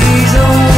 Please don't.